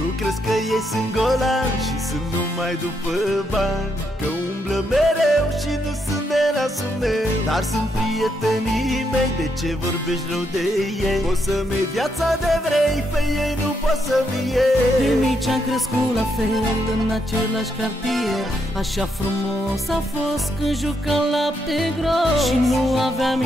Tu crezi că ei sunt golani și sunt numai după bani? Că umblă mereu și nu sunt de la sunet Dar sunt prietenii mei, de ce vorbești rău de ei? O să-mi iei viața de vrei, pe ei nu poți să vie De mici am crescut la fel în același cartier. Așa frumos a fost când jucam lapte gros. Și nu aveam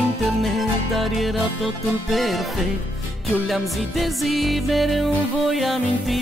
internet, dar era totul perfect Eu le-am zi de zi, mereu îmi voi aminti.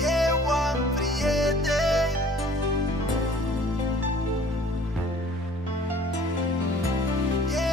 Eu am prieteni.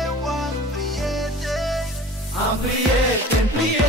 Eu am prieteni. Am prieteni, prieteni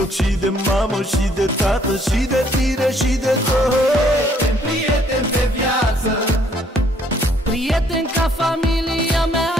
Ei țin loc și de mamă și de tată și de tine și de tot. Prieteni, prieteni pe viață. Prieten ca familia mea.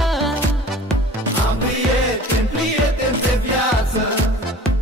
Am prieteni, prieteni pe viață.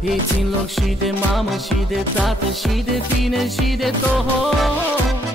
Ei țin loc și de mamă și de tată și de tine și de tot